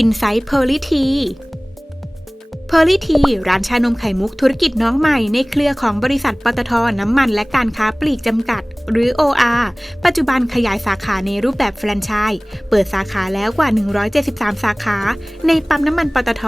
Insight p e r l y t e a p e r l y t e a ร้านชานมไข่มุกธุรกิจน้องใหม่ในเครือของบริษัทปตทน้ำมันและการค้าปลีกจำกัด หรือ OR ปัจจุบันขยายสาขาในรูปแบบแฟรนไชส์เปิดสาขาแล้วกว่า 173 สาขา ในปั๊มน้ำมันปตท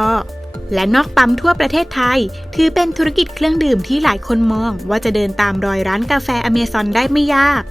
และนอกปั๊มทั่วประเทศไทย ถือเป็นธุรกิจเครื่องดื่มที่หลายคนมองว่าจะเดินตามรอยร้านกาแฟอเมซอนได้ไม่ยาก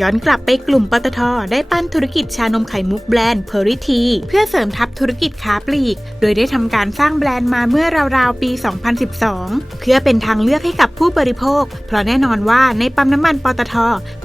ย้อนกลับไปกลุ่มปตท ได้ปั้นธุรกิจชานมไข่มุกแบรนด์เพอริทีเพื่อเสริมทัพธุรกิจค้าปลีก โดยได้ทำการสร้างแบรนด์มาเมื่อราวๆ ปี 2012 เพื่อเป็นทางเลือกให้กับผู้บริโภค เพราะแน่นอนว่าในปั๊มน้ำมันปตท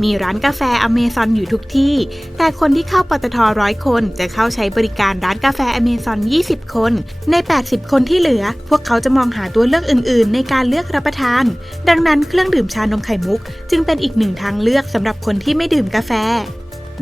มีร้านกาแฟอเมซอนอยู่ทุกที่ แต่คนที่เข้าปตทร้อยคน จะเข้าใช้บริการร้านกาแฟอเมซอน 20 คน ใน 80 คนที่เหลือ พวกเขาจะมองหาตัวเลือกอื่น ๆ ในการเลือกรับประทาน ดังนั้นเครื่องดื่มชานมไข่มุก จึงเป็นอีกหนึ่งทางเลือกสำหรับคนที่ไม่ดื่มกาแฟ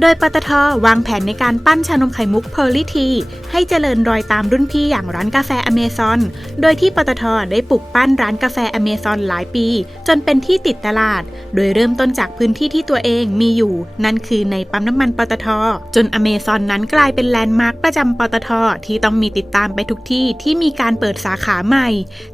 โดยปตทวางแผนในการปั้นชานมไข่มุกเพอร์ลิที ให้เจริญรอยตามรุ่นพี่อย่างร้านกาแฟอเมซอน โดยที่ปตทได้ปลูกปั้นร้านกาแฟอเมซอนหลายปี จนเป็นที่ติดตลาด โดยเริ่มต้นจากพื้นที่ที่ตัวเองมีอยู่ นั่นคือในปั๊มน้ำมันปตท จนอเมซอนนั้นกลายเป็นแลนด์มาร์คประจำปตทที่ต้องมีติดตามไปทุกที่ที่มีการเปิดสาขาใหม่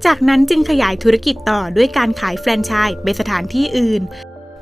จากนั้นจึงขยายธุรกิจต่อด้วยการขายแฟรนไชส์ไปสถานที่อื่น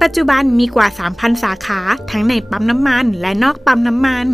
ปัจจุบันมีกว่า 3,000 สาขา ทั้งในปั๊มน้ำมันและนอกปั๊มน้ำมัน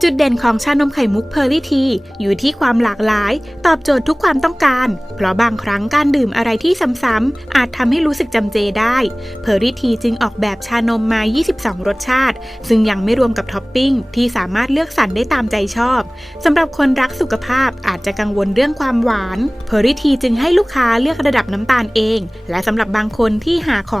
จุดเด่นของชานมไข่มุกเพอร์ลี่ทีอยู่ที่ความหลากหลาย ตอบโจทย์ทุกความต้องการ เพราะบางครั้งการดื่มอะไรที่ซ้ำๆอาจทำให้รู้สึกจำเจได้เพอร์ลี่ทีจึงออกแบบชานมมา 22 รสชาติ ซึ่งยังไม่รวมกับท็อปปิ้งที่สามารถเลือกสรรได้ตามใจชอบสำหรับคนรักสุขภาพอาจจะกังวลเรื่องความหวานเพอร์ลี่ทีจึงให้ลูกค้าเลือกระดับน้ำตาลเอง และสำหรับบางคนที่หาขอ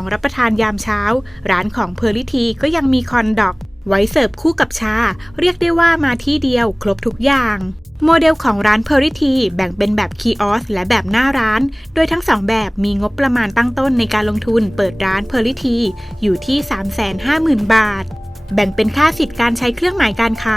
งรับประทานยามเช้า ร้านของเพอร์ลี่ทีก็ยังมีคอนดอก ไว้เสิร์ฟคู่กับชา เรียกได้ว่ามาที่เดียวครบทุกอย่าง โมเดลของร้านเพอริทีแบ่งเป็นแบบคีออสและแบบหน้าร้าน โดยทั้งสองแบบมีงบประมาณตั้งต้นในการลงทุนเปิดร้านเพอริทีอยู่ที่ 350,000 บาท แบ่งเป็นค่าสิทธิ์การใช้เครื่องหมายการค้า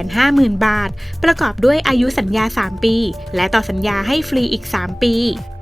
150,000 บาท ประกอบด้วยอายุสัญญา 3 ปี และต่อสัญญาให้ฟรีอีก 3 ปี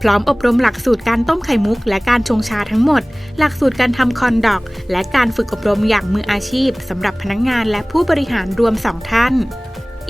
พร้อมอบรมหลักสูตรการต้มไข่มุก และการชงชาทั้งหมด หลักสูตรการทำคอนดอก และการฝึกอบรมอย่างมืออาชีพสำหรับพนักงงานและผู้บริหารรวม 2 ท่าน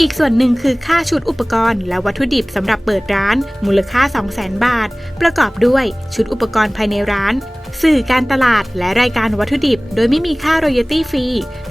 อีกส่วนหนึ่งคือค่าชุดอุปกรณ์และวัตถุดิบสำหรับเปิดร้าน มูลค่า 200,000 บาท ประกอบด้วยชุดอุปกรณ์ภายในร้าน สื่อการตลาดและรายการวัตถุดิบ โดยไม่มีค่ารอยตี้ฟรี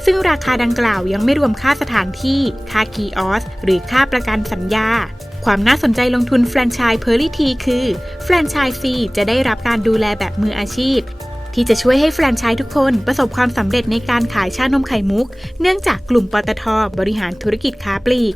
ซึ่งราคาดังกล่าวยังไม่รวมค่าสถานที่ ค่าคีออส หรือค่าประกันสัญญา ความน่าสนใจลงทุนแฟรนไชส์เพอร์ลี่ทีคือ แฟรนไชส์ซีจะได้รับการดูแลแบบมืออาชีพที่จะช่วยให้แฟรนไชส์ทุกคนประสบความสำเร็จในการขายชานมไข่มุก เนื่องจากกลุ่มปตทบริหารธุรกิจค้าปลีก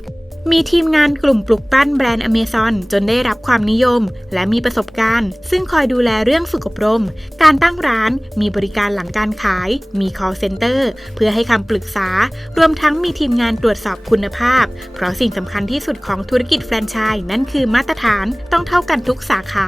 มีทีมงานกลุ่มปลุกปั้นแบรนด์อเมซอนจนได้รับความนิยม และมีประสบการณ์ ซึ่งคอยดูแลเรื่องฝึกอบรม การตั้งร้าน มีบริการหลังการขาย มี call center เพื่อให้คำปรึกษา รวมทั้งมีทีมงานตรวจสอบคุณภาพ เพราะสิ่งสำคัญที่สุดของธุรกิจแฟรนไชส์นั่นคือมาตรฐานต้องเท่ากันทุกสาขา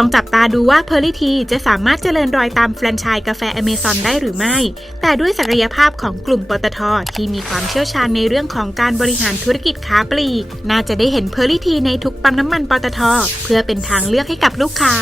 ต้องจับตาดูว่าเพอร์ลิทีจะสามารถเจริญรอยตามแฟรนไชส์กาแฟอเมซอนได้หรือไม่ แต่ด้วยศักยภาพของกลุ่มปตท ที่มีความเชี่ยวชาญในเรื่องของการบริหารธุรกิจค้าปลีก น่าจะได้เห็นเพอร์ลิทีในทุกปั๊มน้ำมันปตท เพื่อเป็นทางเลือกให้กับลูกค้า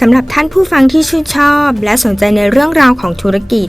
สำหรับท่านผู้ฟังที่ชื่นชอบ และสนใจในเรื่องราวของธุรกิจ